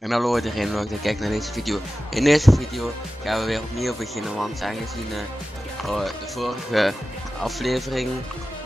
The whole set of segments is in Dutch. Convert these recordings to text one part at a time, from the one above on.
En hallo iedereen leuk dat kijkt naar deze video. In deze video gaan we weer opnieuw beginnen, want aangezien uh, oh, de vorige aflevering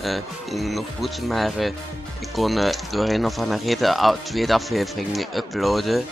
uh, nog goed, maar uh, ik kon door een of andere reden de tweede aflevering uploaden.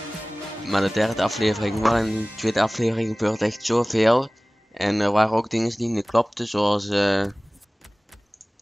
Maar de derde aflevering wel en de tweede aflevering gebeurde echt zoveel. En er waren ook dingen die niet klopten, zoals...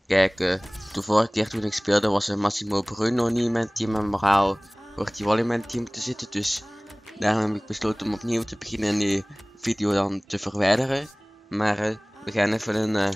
kijk, de vorige keer toen ik speelde was Massimo Bruno niet in mijn team moraal wordt die wel in mijn team te zitten. Dus daarom heb ik besloten om opnieuw te beginnen en die video dan te verwijderen. Maar uh, we gaan even een uh,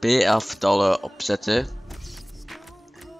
B-elftal opzetten.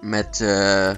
Met uh,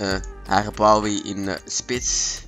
uh, Harabawi in spits.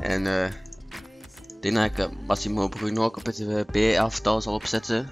En ik denk dat ik Massimo Bruno ook op het B-elftal zal opzetten.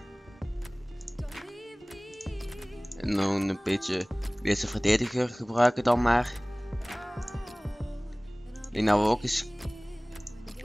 En dan een beetje deze verdediger gebruiken dan maar. Ik denk dat we ook eens...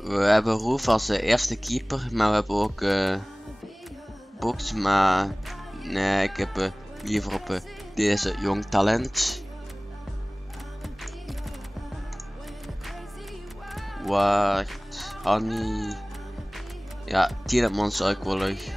We hebben Roef als de eerste keeper, maar we hebben ook uh, Box, maar nee, ik heb uh, liever op deze jong talent. Wacht, Annie. Ja, Tielemans zou ik wel leuk.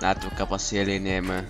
Laten we Capacele nemen.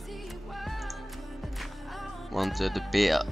Want uh, de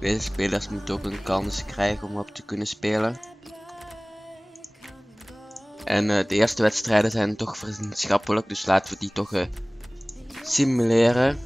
deze spelers moeten ook een kans krijgen om op te kunnen spelen. En uh, de eerste wedstrijden zijn toch vriendschappelijk, dus laten we die toch uh, simuleren.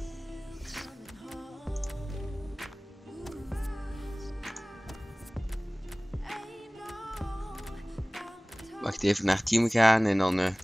Wacht even naar team gaan en dan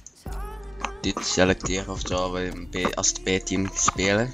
dit selecteren of we als het B-team spelen.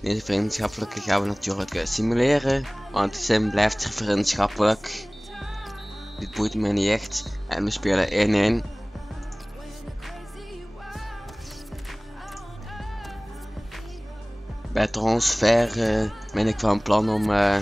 Deze vriendschappelijke gaan we natuurlijk uh, simuleren, want sim blijft vriendschappelijk. Dit boeit me niet echt. En we spelen 1-1. Bij transfer uh, ben ik van plan om... Uh,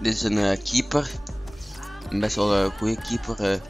dit is een keeper een best wel een goede keeper uh,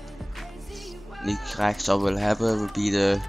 die ik graag zou willen hebben. We bieden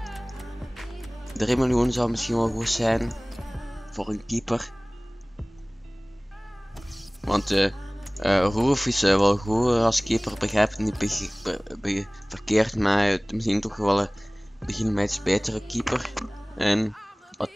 3 miljoen zou misschien wel goed zijn voor een keeper. Want uh, is wel goed als keeper, begrijp ik niet be verkeerd, maar misschien toch wel uh, beginnen met iets betere keeper. En wat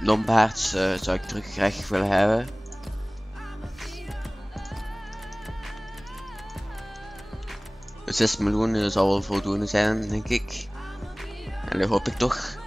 Lombaards zou ik terug graag willen hebben. 6 miljoen zal wel voldoende zijn, denk ik. En dat hoop ik toch.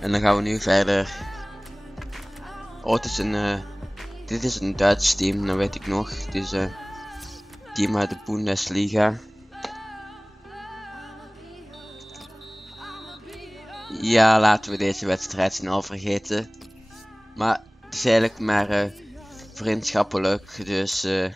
En dan gaan we nu verder. Oh, het is een. Uh, dit is een Duits team, dat weet ik nog. Het is een uh, team uit de Bundesliga. Ja, laten we deze wedstrijd snel vergeten. Maar eigenlijk maar uh, vriendschappelijk, dus uh,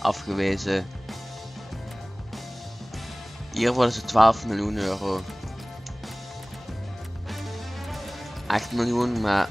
afgewezen. Hier worden ze 12 miljoen euro. 8 miljoen, maar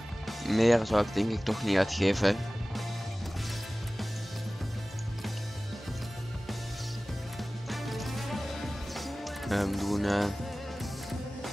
meer zou ik denk ik toch niet uitgeven. Um, doen uh,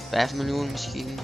5 miljoen misschien.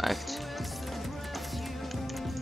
Wacht.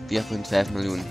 4,5 miljoen.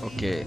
Oké.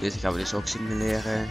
Deze gaan we dus ook simuleren.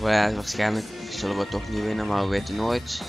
Waarschijnlijk zullen we toch niet winnen, maar we weten nooit.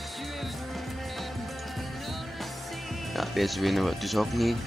Deze winnen we dus ook niet.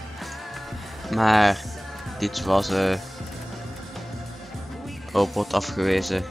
Maar dit was uh, robot afgewezen.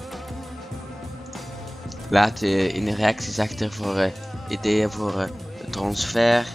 Laat uh, in de reacties achter voor uh, ideeën voor uh, transfer.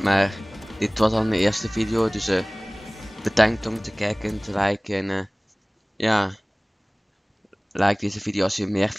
Maar dit was dan de eerste video, dus bedankt om te kijken en te liken. En ja, like deze video als je meer